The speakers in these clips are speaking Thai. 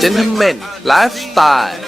เจน respect. ท l แมนไลฟ์สไตล์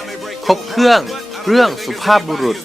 ครบเครื่องเรื่องสุภาพบุรุษ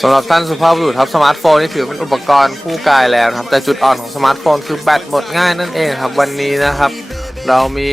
สำหรับท่านสุภาพบุรุษครับสมาร์ทโฟนนี่ถือเป็นอุปกรณ์คู่กายแล้วนะครับ แต่จุดอ่อนของสมาร์ทโฟนคือแบตหมดง่ายนั่นเองครับ วันนี้นะครับ เรามี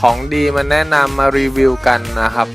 ของดีมาแนะนำมารีวิวกันนะครับ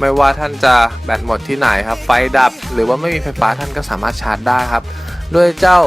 ไม่ว่าท่านจะแบตหมดที่ไหนครับ ไฟดับ หรือว่าไม่มีไฟฟ้าท่านก็สามารถชาร์จได้ครับ ด้วยเจ้า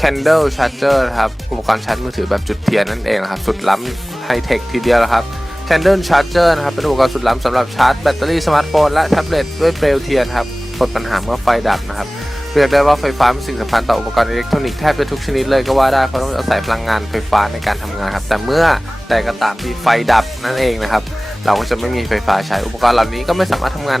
Candle Charger ครับ อุปกรณ์ชาร์จมือถือแบบจุดเทียนนั่นเองครับ สุดล้ำไฮเทคทีเดียวครับ Candle Charger นะครับ เป็นอุปกรณ์สุดล้ำสำหรับชาร์จแบตเตอรี่สมาร์ทโฟนและแท็บเล็ตด้วยเปลวเทียนครับลดปัญหาเมื่อไฟดับนะครับ เรียกได้ว่าไฟฟ้าเป็นสิ่งสำคัญต่ออุปกรณ์อิเล็กทรอนิกส์แทบจะทุกชนิดเลยก็ว่าได้เพราะต้องอาศัยพลังงานไฟฟ้าในการทำงานครับ แต่เมื่อแต่ก็ตามที่ไฟดับนั่นเองนะครับ เราก็จะไม่มีไฟฟ้าใช้อุปกรณ์เหล่านี้ก็ไม่สามารถทำงาน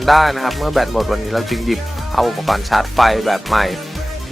ได้นะครับ เมื่อแบตหมดวันนี้เราจึงหยิบเอาอุปกรณ์ชาร์จไฟแบบใหม่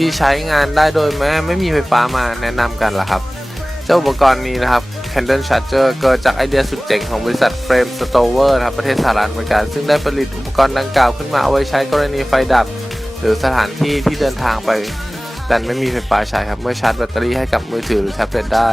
ที่ใช้งานได้โดยแม้ไม่มีไฟฟ้ามาแนะนำกันล่ะครับ เจ้าอุปกรณ์นี้นะครับ Candle Charger เกิดจากไอเดียสุดเจ๋งของบริษัท Frame Stover นะครับประเทศสหรัฐอเมริกาซึ่งได้ผลิตอุปกรณ์ดังกล่าวขึ้นมาเอาไว้ใช้กรณีไฟดับ หรือสถานที่ที่เดินทางไปแต่ไม่มีไฟฟ้าใช้ครับเมื่อชาร์จแบตเตอรี่ให้กับมือถือหรือแท็บเล็ตได้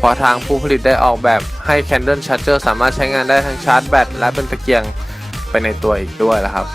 พราะทางผู้ผลิตได้ออกแบบให้ Candle Charger สามารถใช้งานได้ทั้งชาร์จแบตและเป็นตะเกียงไปในตัวอีกด้วยละครับ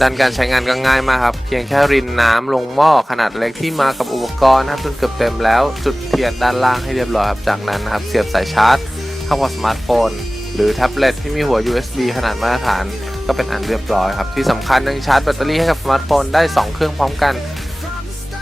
ด้านการใช้งานก็ง่ายมากครับ เพียงแค่รินน้ำลงหม้อขนาดเล็กที่มากับอุปกรณ์นะครับจนเกือบเต็มแล้วจุดเทียนด้านล่างให้เรียบร้อยครับจากนั้นนะครับเสียบสายชาร์จ เข้ากับสมาร์ทโฟน หรือแท็บเล็ตที่มีหัว USB ขนาดมาตรฐาน ก็เป็นอันเรียบร้อยครับ ที่สำคัญยังชาร์จแบตเตอรี่ให้กับสมาร์ทโฟนได้ 2 เครื่องพร้อมกัน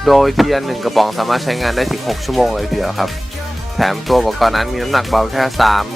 โดยเทียน 1 กระป๋องสามารถใช้งานได้ถึง6ชั่วโมงเลยทีเดียวครับแถมตัวอุปกรณ์นั้นมีน้ำหนักเบาแค่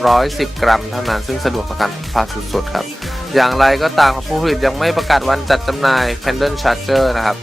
310 กรัมเท่านั้นซึ่งสะดวกต่อการพกพาสุดๆครับ อย่างไรก็ตามผู้ผลิตยังไม่ประกาศวันจัดจำหน่าย Candle Charger นะครับ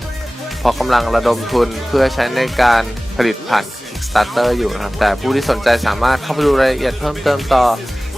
พราะกำลังระดมทุนเพื่อใช้ในการผลิตผ่าน Kickstarter อยู่นะครับ แต่ผู้ที่สนใจสามารถเข้าไปดูรายละเอียดเพิ่มเติมต่อ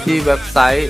ที่เว็บไซต์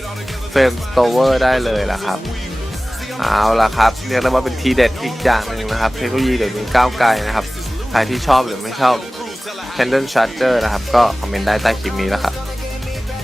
Frame Stover ได้เลยละครับ เอาละครับเรียกได้ว่าเป็นทีเด็ดอีกอย่างหนึ่งนะครับ เทคโนโลยีเดี๋ยวนี้ก้าวไกลนะครับ ใครที่ชอบหรือไม่ชอบ Candle Charger นะครับ ก็คอมเมนต์ได้ใต้คลิปนี้แล้วครับ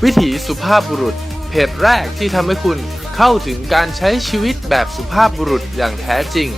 วิถีสุภาพบุรุษเพจแรกที่ทำให้คุณ เข้าถึงการใช้ชีวิตแบบสุภาพบุรุษอย่างแท้จริง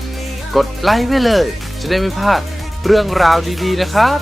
กดไลค์ไว้เลย จะได้ไม่พลาดเรื่องราวดีๆนะครับ